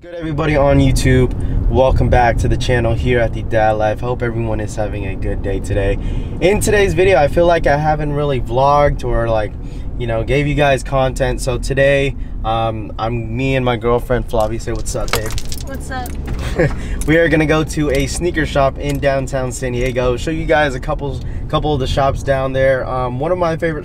good everybody on YouTube? Welcome back to the channel here at the dad life. Hope everyone is having a good day today. In today's video I feel like I haven't really vlogged or like you know gave you guys content. So today um, I'm me and my girlfriend Flavie say what's up babe What's up? we are gonna go to a sneaker shop in downtown San Diego. Show you guys a couple couple of the shops down there. Um, one of my favorite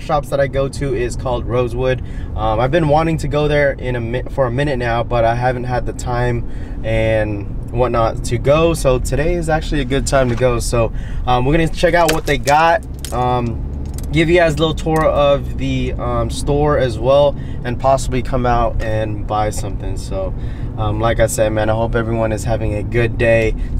shops that I go to is called Rosewood. Um, I've been wanting to go there in a for a minute now, but I haven't had the time and whatnot to go. So today is actually a good time to go. So um, we're gonna check out what they got. Um, give you guys a little tour of the um, store as well and possibly come out and buy something. So um, like I said man I hope everyone is having a good day.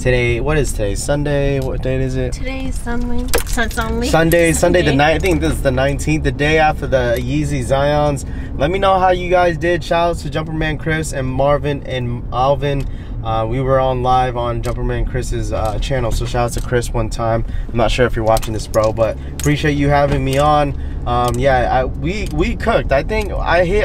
Today what is today? Sunday? What date is it? Today is Sunday. Sunday. Sunday Sunday the night I think this is the 19th the day after the Yeezy Zyons let me know how you guys did shout out to Jumperman Chris and Marvin and Alvin uh, we were on live on Jumperman Chris's uh, channel, so shout out to Chris one time. I'm not sure if you're watching this, bro, but appreciate you having me on. Um, yeah, I, we we cooked. I think I hit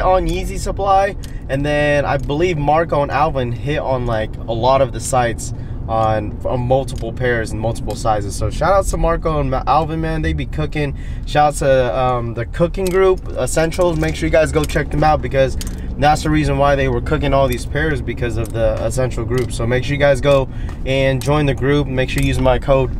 on Yeezy Supply, and then I believe Marco and Alvin hit on like a lot of the sites on, on multiple pairs and multiple sizes. So shout out to Marco and Alvin, man. They be cooking. Shout out to um, the cooking group, Essentials. Make sure you guys go check them out because that's the reason why they were cooking all these pairs because of the essential group so make sure you guys go and join the group make sure you use my code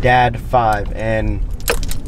dad5 and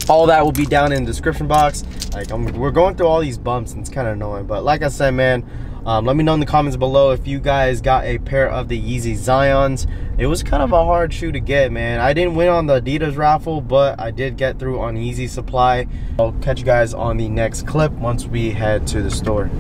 all that will be down in the description box like I'm, we're going through all these bumps and it's kind of annoying but like i said man um, let me know in the comments below if you guys got a pair of the Yeezy Zyons. It was kind of a hard shoe to get, man. I didn't win on the Adidas raffle, but I did get through on Yeezy Supply. I'll catch you guys on the next clip once we head to the store.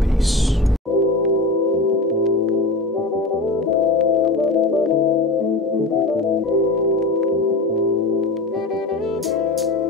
Peace.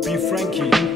Be Franky.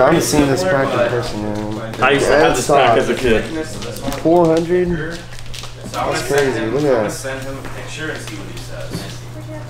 I haven't seen this pack in person. Man. I used to have this pack as a kid. 400? That's crazy. Look at that. Send him a picture and see what he says.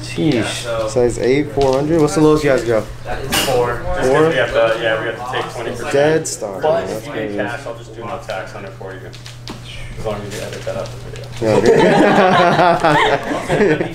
Sheesh. Size 8, 400? What's the lowest you guys go? Four. Four? we have to, yeah, we have to take twenty percent. Dead star. But man. if That's you pay crazy. cash, I'll just do no tax on it for you. As long as you edit that out the video. Yeah,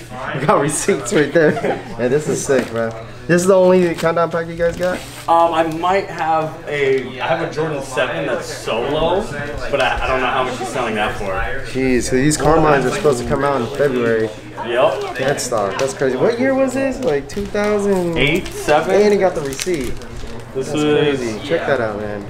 okay. Got receipts right there. Yeah, this is sick, man. This is the only countdown pack you guys got? Um, I might have a, I have a Jordan 7 that's solo, but I, I don't know how much he's selling that for. Jeez, so these Carmines are supposed to come out in February. Yep. Dead stock. That's crazy. What year was this? Like 2000? Eight, And seven. he got the receipt. This That's crazy. Check that out, man.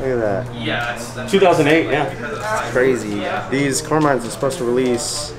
Look at that. Yeah, 2008, yeah. It's crazy. These Carmines are supposed to release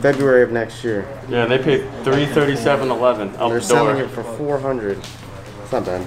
February of next year. Yeah, they paid 337.11 out They're the selling door. it for 400. It's not bad.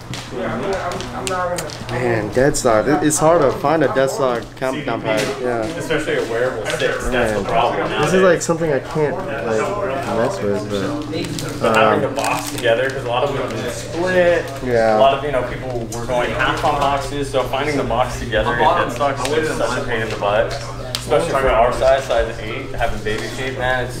Man, dead stock. It's hard to find a dead stock countdown pack. Yeah. Especially a wearable six, that's the problem This is like something I can't like mess with, but But having um, the box together, because a lot of them have been split. Yeah. A lot of you know people were going half on boxes, so finding the box together in headstock is such a pain in the butt. Especially for our size, size eight, having baby feet, man. It's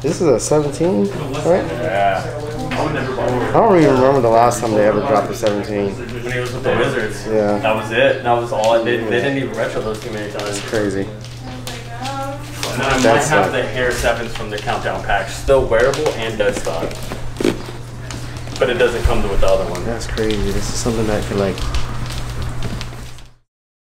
this is a 17, right? yeah. I don't even remember the last time they ever dropped a 17. When he was with the Wizards, Yeah. that was it. That was all. They, they didn't even retro those too many times. Crazy. And then I might have the Hare Sevens from the Countdown pack, still wearable and dead stock. But it doesn't come with the other one. That's crazy. This is something that could like.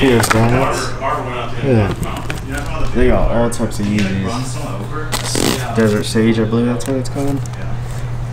Here's guys. Yeah. They got all types of Yeezys. Desert Sage, I believe that's what it's called.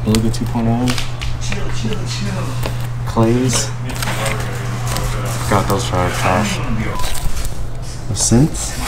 Beluga 2.0. Clays. Got those for our cash. The synths.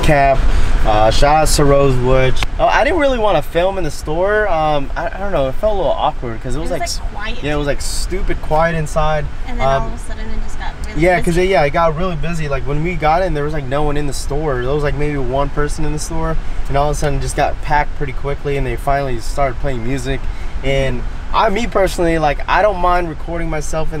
Just to recap, uh, shout out to Rosewood. Oh, I didn't really want to film in the store. Um, I, I don't know, it felt a little awkward because it was, It was, like, like, quiet. yeah, it was like stupid quiet inside. And then Um, all of a sudden it just got really yeah, because yeah, it got really busy. Like when we got in, there was like no one in the store. There was like maybe one person in the store, and all of a sudden it just got packed pretty quickly. And they finally started playing music. And I, me personally, like I don't mind recording myself in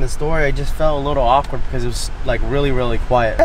the store. I just felt a little awkward because it was like really, really quiet.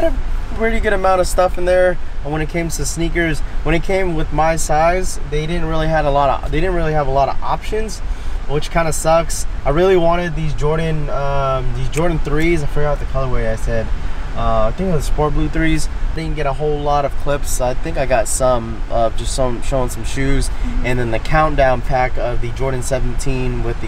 I had a pretty good amount of stuff in there. And when it came to sneakers, when it came with my size, they didn't really had a lot of. They didn't really have a lot of options which kind of sucks. I really wanted these Jordan, um, these Jordan threes. I forgot the colorway I said. Uh, I think it was sport blue threes. Didn't get a whole lot of clips. I think I got some of just some showing some shoes, and then the countdown pack of the Jordan 17 with the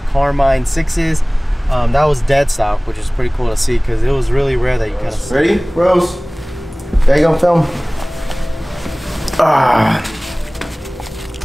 Carmine sixes. Um, that was dead stock, which is pretty cool to see because it was really rare that you kind of ready, Rose. There you go, film. Ah.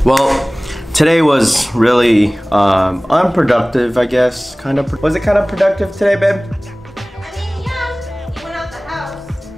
Well, today was really um, unproductive, I guess. Kind of. Was it kind of productive today, babe? I mean, yeah, you went out the house.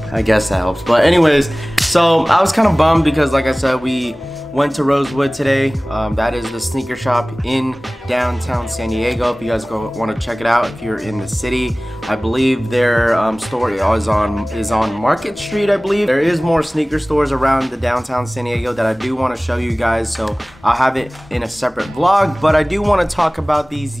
I guess that helps. But anyways, so I was kind of bummed because, like I said, we went to Rosewood today. Um, that is the sneaker shop in downtown San Diego. If you guys go want to check it out, if you're in the city, I believe their um, store is on is on Market Street. I believe there is more sneaker stores around the downtown San Diego that I do want to show you guys. So I'll have it in a separate vlog. But I do want to talk about these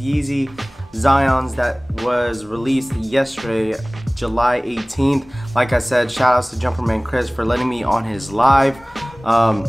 Yeezy Zyons that was released yesterday, July 18th. Like I said, shout outs to Jumperman Chris for letting me on his live. Um,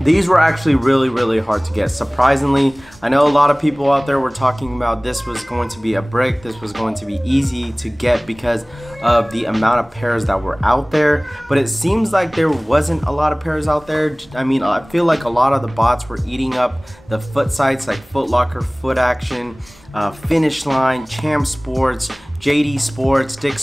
these were actually really, really hard to get. Surprisingly, I know a lot of people out there were talking about this was going to be a brick, this was going to be easy to get because of the amount of pairs that were out there. But it seems like there wasn't a lot of pairs out there. I mean, I feel like a lot of the bots were eating up the foot sites like Foot Locker, Foot Action, uh, Finish Line, Champ Sports, JD Sports, Dick's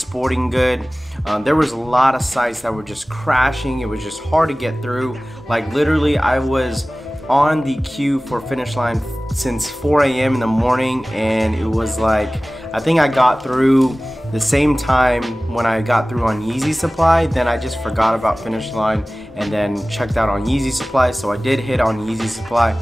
Sporting Good. Um, there was a lot of sites that were just crashing. It was just hard to get through. Like literally, I was on the queue for Finish Line since 4 a.m. in the morning, and it was like I think I got through the same time when I got through on Yeezy Supply. Then I just forgot about Finish Line and then checked out on Yeezy Supply. So I did hit on Yeezy Supply.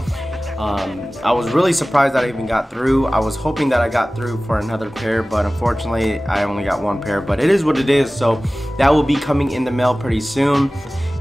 Um, I was really surprised that I even got through. I was hoping that I got through for another pair, but unfortunately I only got one pair. But it is what it is, so that will be coming in the mail pretty soon.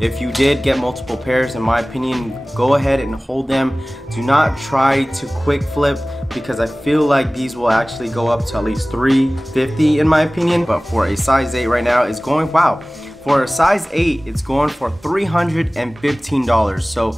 If you did get multiple pairs, in my opinion, go ahead and hold them. Do not try to quick flip because I feel like these will actually go up to at least 350 in my opinion. But for a size 8 right now, it's going, wow. For a size 8, it's going for $315. So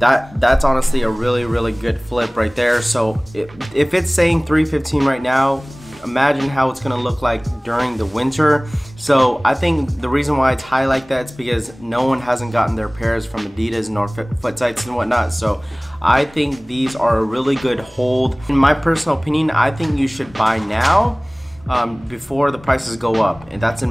that that's honestly a really really good flip right there. So if, it's saying 315 right now imagine how it's gonna look like during the winter. So I think the reason why it's high like that is because no one hasn't gotten their pairs from Adidas nor foot sites and whatnot. So I think these are a really good hold. In my personal opinion I think you should buy now um, before the prices go up. And that's in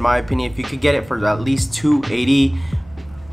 my opinion. If you could get it for at least 280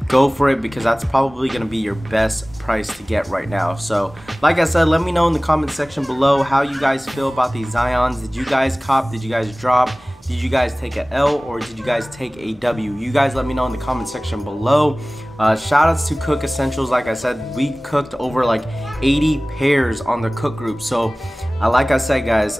go for it because that's probably going to be your best price to get right now. So like I said let me know in the comment section below how you guys feel about these Zyons. Did you guys cop? Did you guys drop? Did you guys take a L or did you guys take a W? You guys let me know in the comment section below. Uh, shout outs to cook essentials. Like I said we cooked over like 80 pairs on the cook group. So uh, like I said guys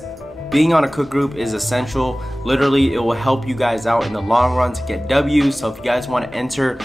being on a cook group is essential. Literally it will help you guys out in the long run to get W. so if you guys want to enter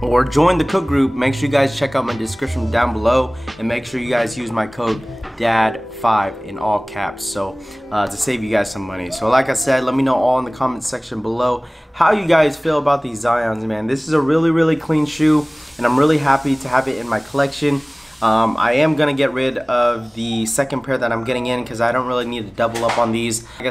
or join the cook group. Make sure you guys check out my description down below. And make sure you guys use my code dad5 in all caps. So uh, to save you guys some money. So like I said let me know all in the comment section below how you guys feel about these Zyons man. This is a really really clean shoe. And I'm really happy to have it in my collection. Um, I am gonna get rid of the second pair that I'm getting in because I don't really need to double up on these. Like I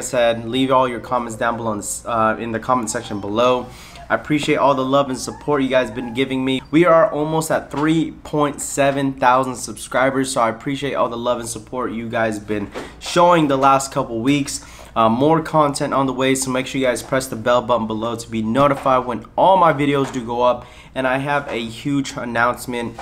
said leave all your comments down below in, uh, in the comment section below I appreciate all the love and support you guys been giving me. We are almost at 3.7 thousand subscribers, so I appreciate all the love and support you guys been showing the last couple weeks. Uh, more content on the way, so make sure you guys press the bell button below to be notified when all my videos do go up. And I have a huge announcement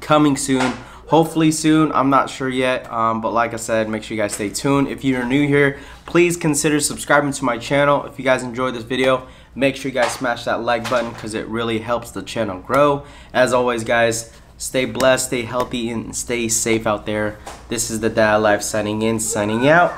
coming soon hopefully soon i'm not sure yet um, but like i said make sure you guys stay tuned if you're new here please consider subscribing to my channel if you guys enjoyed this video Make sure you guys smash that like button because it really helps the channel grow. As always, guys, stay blessed, stay healthy, and stay safe out there. This is the Dad Life signing in, signing out.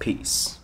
Peace.